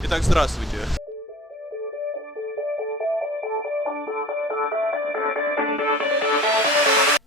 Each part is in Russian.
Итак, здравствуйте.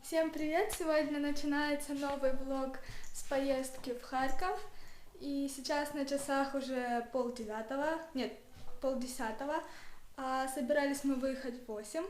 Всем привет! Сегодня начинается новый влог с поездки в Харьков. И сейчас на часах уже пол девятого, нет, пол десятого. А собирались мы выехать в восемь,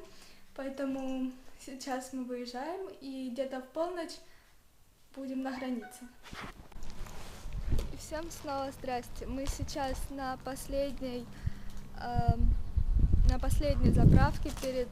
поэтому сейчас мы выезжаем и где-то в полночь будем на границе. Всем снова здрасте. Мы сейчас на последней, эм, на последней заправке перед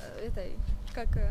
э, этой, как э,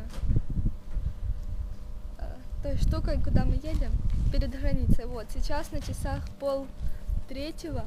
э, той штукой, куда мы едем, перед границей. Вот, сейчас на часах пол третьего.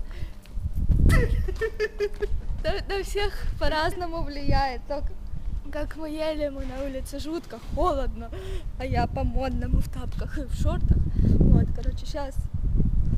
На, всех по-разному влияет. То, как мы ели, мы на улице жутко холодно, а я по-модному в тапках и в шортах. Вот, короче, сейчас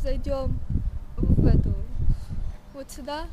зайдем в эту, вот сюда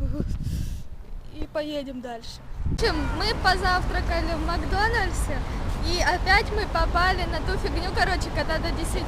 и поедем дальше. В общем, мы позавтракали в Макдональдсе, и опять мы попали на ту фигню, короче, когда до 10. Не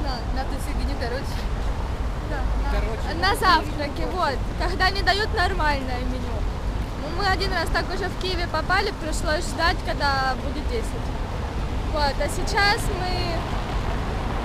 знаю. На ту фигню, короче. Да, на, на завтраке, вот, когда не дают нормальное меню. Ну, Мы один раз так уже в Киеве попали, пришлось ждать, когда будет 10. Вот, а сейчас мы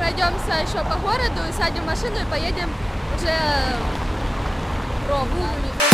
пройдемся еще по городу, сядем в машину и поедем уже в Ровно.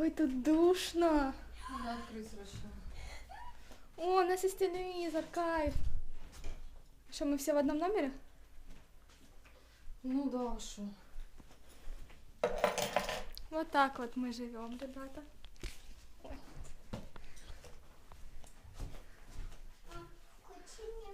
Ой, тут душно. Надо открыть срочно. О, у нас есть телевизор, кайф. Что, мы все в одном номере? Ну да, что. Вот так вот мы живем, ребята. Ой.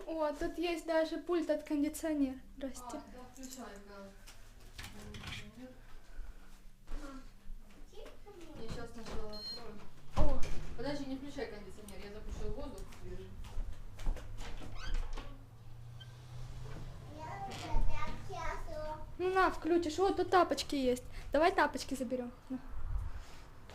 О, тут есть даже пульт от кондиционера. Здрасте. А, да, включай, да. Я сейчас сначала открою. Подожди, не включай кондиционер, я запущу воздух свежий. ну на, включишь. О, тут тапочки есть. Давай тапочки заберем.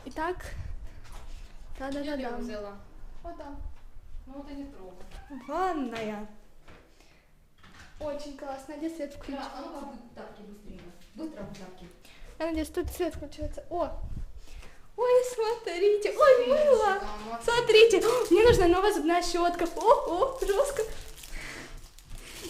Итак. Я его Да-да-да-да. взяла. Вот там. Ну вот и не трогай. Ванная. Очень классно. Где свет включен? Да, а ну-ка тапки быстрее. Быстро будь тапки. Я надеюсь, тут свет включается. О! Ой, смотрите! Ой, мыло! Смотрите! Мне нужна новая зубная щетка. О, о, жестко.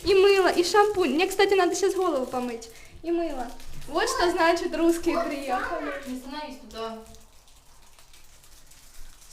И мыло, и шампунь. Мне, кстати, надо сейчас голову помыть. И мыло. Вот что значит русские приехали. Не становись туда.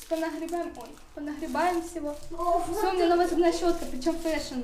Понагребаем, ой, понагребаем всего. Все, у меня новая зубная щетка, причем фэшн.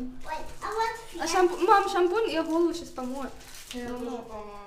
А шампунь, мам, шампунь, я голову сейчас помою. Я тоже помою.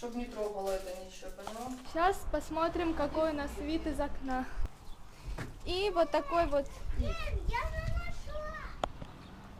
Чтоб не трогала это ничего, поняла? Сейчас посмотрим, какой у нас вид из окна. И вот такой вот вид.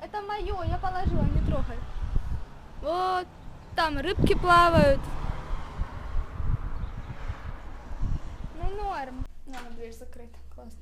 Это мое, я положила, не трогай. Вот там рыбки плавают. Ну норм. Надо дверь закрыта. Классно.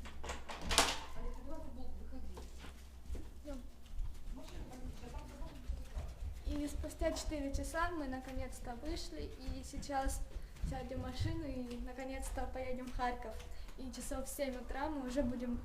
И спустя 4 часа мы наконец-то вышли, и сейчас сядем в машину и наконец-то поедем в Харьков. И часов в 7 утра мы уже будем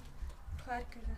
в Харькове.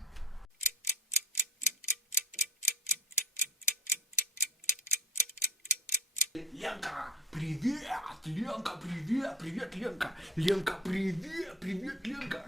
Ленка, привет! Ленка, привет! Привет, Ленка! Ленка, привет! Привет, Ленка!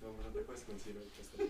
Тебя можно такой смонтировать просто.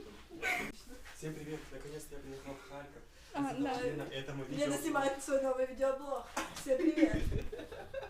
Всем привет! Наконец-то я приехал в Харьков. А, да. Лена, это мой Лена видео. снимает свой новый видеоблог. Всем привет.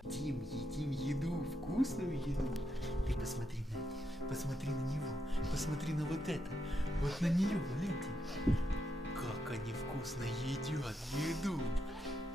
едим, едим еду, вкусную еду. Ты посмотри на, посмотри на него, посмотри на вот это, вот на нее, гляньте. Как они вкусно едят еду.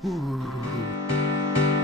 Тебя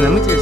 все равно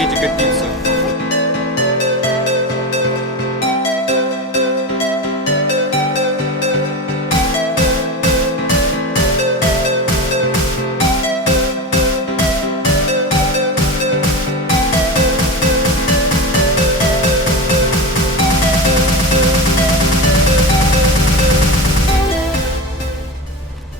Мир из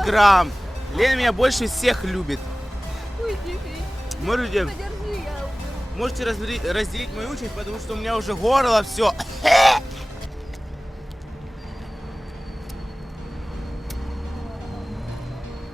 250 грамм. Лена меня больше всех любит. Можете, можете разделить, разделить мою участь, потому что у меня уже горло все.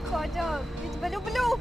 Катя, я тебя люблю.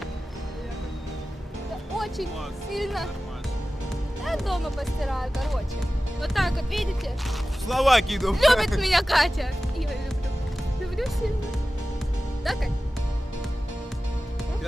Очень сильно. Я дома постираю, короче. Вот так вот, видите? Словакии дома. Любит меня Катя.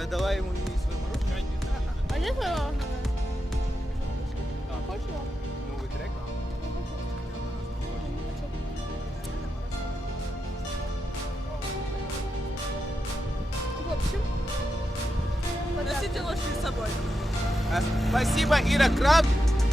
Дала ему и свой мороженое. А где твоя Хочешь? Новый трек. В общем. Носите ложки с собой. А, Спасибо, Ира Краб,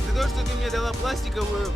за то, что ты мне дала пластиковую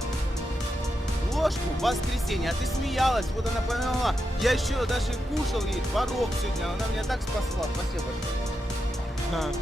ложку в воскресенье, а ты смеялась, вот она поняла. Я еще даже кушал ей творог сегодня, она меня так спасла. Спасибо большое.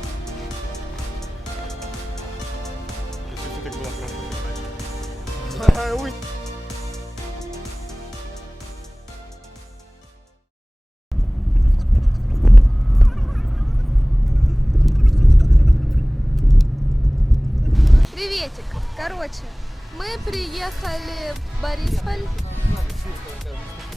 Если бы так было хорошо.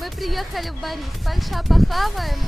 Мы приехали в Борисполь, сейчас похаваем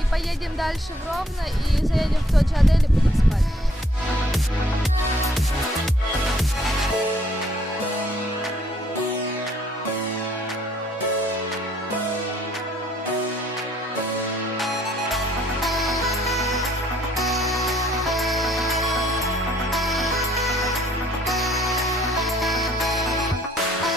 и поедем дальше в Ровно и заедем в тот же отель и будем спать.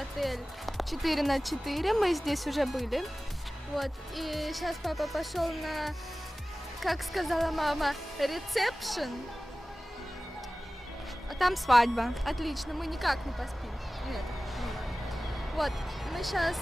Отель 4 на 4. Мы здесь уже были. Вот. И сейчас папа пошел на, как сказала мама, ресепшн. А там свадьба. Отлично, мы никак не поспим. Нет. Вот, мы сейчас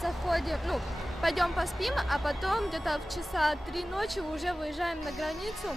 заходим, ну, пойдем поспим, а потом где-то в часа три ночи уже выезжаем на границу,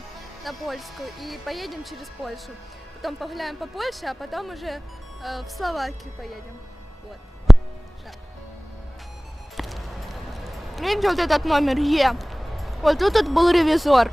на польскую, и поедем через Польшу. Потом погуляем по Польше, а потом уже э, в Словакию поедем. Вот. Видите вот этот номер Е? Вот тут вот был ревизор.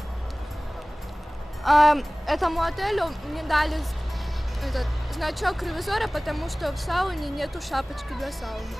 А, этому отелю мне дали этот значок ревизора, потому что в сауне нету шапочки для сауны.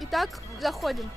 Итак, заходим.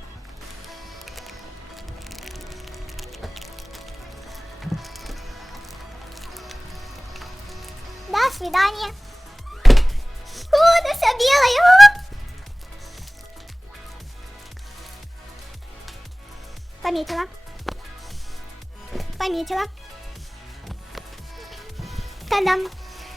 До свидания. Все белое. Пометила. Пометила. Та-дам.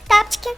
Тапочки.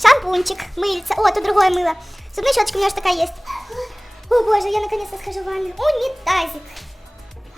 Шампунчик, мыльце. О, тут другое мыло. Зубная щеточка у меня же такая есть. О боже, я наконец-то схожу в ванну. Унитазик.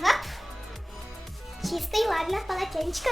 Ап. Чистый, ладно, полотенечко.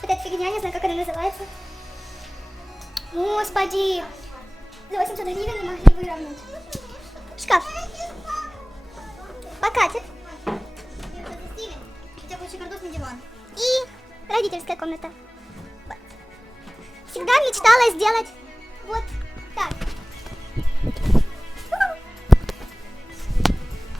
Вот эта фигня, не знаю, как она называется. Господи! За 800 гривен не могли выровнять. Шкаф. Покатит. И родительская комната. Всегда мечтала сделать вот так.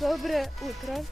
Доброе утро.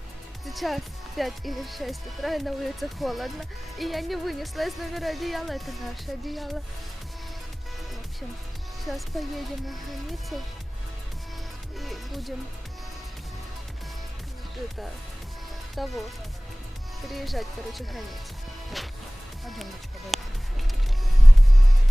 Сейчас 5 или 6 утра, и на улице холодно. И я не вынесла из номера одеяла. Это наше одеяло. В общем, сейчас поедем на границу. И будем это того переезжать, короче, границу.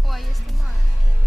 Ой, я снимаю.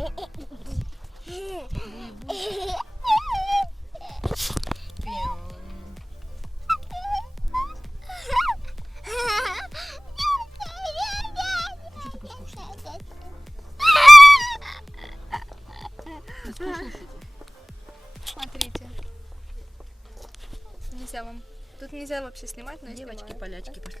Нельзя вообще снимать, но я Девочки, снимаю. полячки пошли.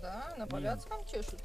Да, на поляцком чешут.